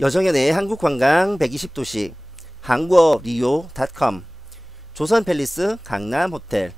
여정현의 한국관광 120도시 한국어 리오닷컴 조선팰리스 강남호텔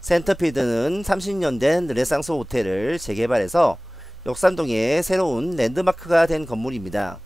센터필드는 30년 된 르네상스 호텔을 재개발해서 역삼동의 새로운 랜드마크가 된 건물입니다.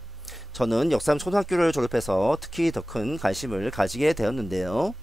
저는 역삼 초등학교를 졸업해서 특히 더 큰 관심을 가지게 되었는데요.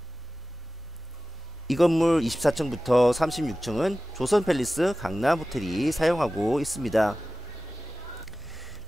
이 건물 24층부터 36층은 조선팰리스 강남호텔이 사용하고 있습니다.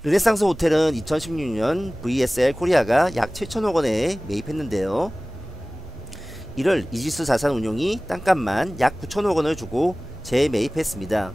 르네상스 호텔은 2016년 VSL 코리아가 약 7천억 원에 매입했는데요. 이를 이지스 자산 운용이 땅값만 약 9천억 원을 주고 재매입했습니다.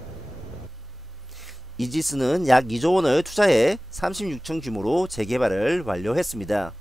이지스는 약 2조 원을 투자해 36층 규모로 재개발을 완료했습니다.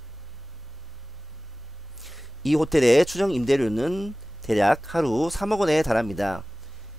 이 호텔의 추정 임대료는 대략 하루 3억 원에 달합니다.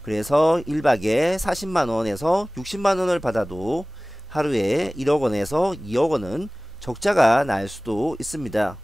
그래서 1박에 40만원에서 60만원을 받아도 하루에 1억 원에서 2억 원은 적자가 날 수도 있습니다.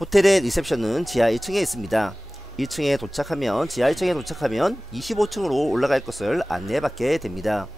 호텔의 리셉션은 지하 1층에 있습니다. 1층에 도착하면 지하 1층에 도착하면 25층으로 올라갈 것을 안내받게 됩니다.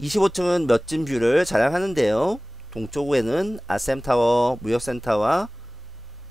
25층은 멋진 view를 자랑하는데요. 동쪽에는 아셈타워, 무역센터와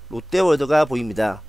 롯데월드가 보입니다.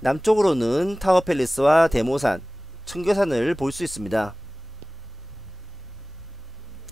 남쪽으로는 타워팰리스와 대모산, 청계산을 볼 수 있습니다.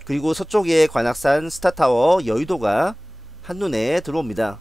그리고 서쪽에 관악산, 스타타워, 여의도가 한눈에 들어옵니다.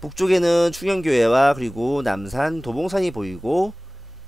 북쪽에는 충영교회와 그리고 남산 도봉산이 보이고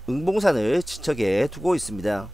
응봉산을 지척에 두고 있습니다.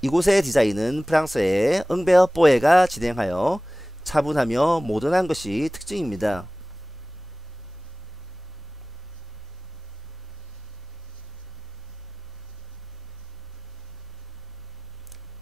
이곳의 디자인은 프랑스의 응베어 뽀에가 진행하여 차분하며 모던한 것이 특징입니다.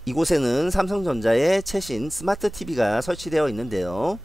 이곳에는 삼성전자의 최신 스마트 TV가 설치되어 있는데요.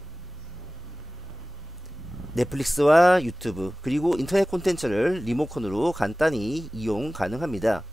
넷플릭스와 유튜브 그리고 인터넷 콘텐츠를 리모컨으로 간단히 이용 가능합니다.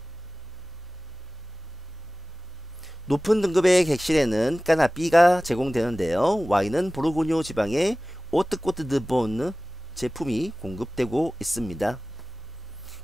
높은 등급의 객실에는 까나비가 제공되는데요. 와인은 보르고뇨 지방의 오뜨꼬뜨드본 제품이 공급되고 있습니다.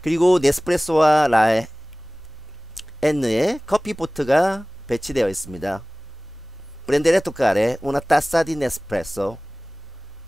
그리고 네스프레소와 라엔느의 커피포트가 배치되어 있습니다. 브렌데레 토카레 우나 따사디 네스프레소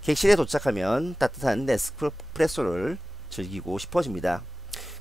객실에 도착하면 따뜻한 네스프레소를 즐기고 싶어집니다.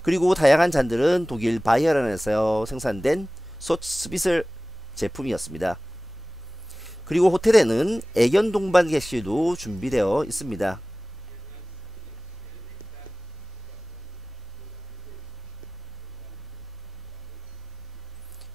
그리고 다양한 잔들은 독일 바이에른에서 생산된 소츠비슬 제품이었습니다. 그리고 호텔에는 애견 동반 객실도 준비되어 있습니다.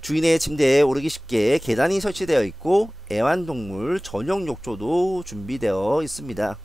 주인의 침대에 오르기 쉽게 계단이 설치되어 있고 애완동물 전용 욕조도 준비되어 있습니다.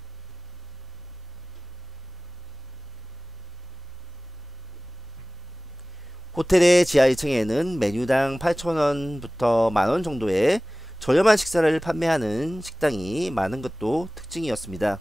호텔의 지하 1층에는 메뉴당 8,000원부터 만원 정도의 저렴한 식사를 판매하는 식당이 많은 것도 특징이었습니다.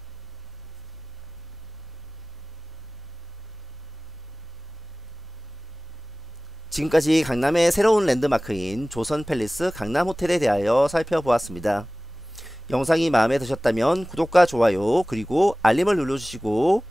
지금까지 강남의 새로운 랜드마크인 조선 팰리스 강남 호텔에 대하여 살펴보았습니다. 영상이 마음에 드셨다면 구독과 좋아요 그리고 알림을 눌러주시고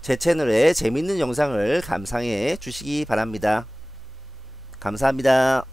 제 채널에 재밌는 영상을 감상해 주시기 바랍니다. 감사합니다.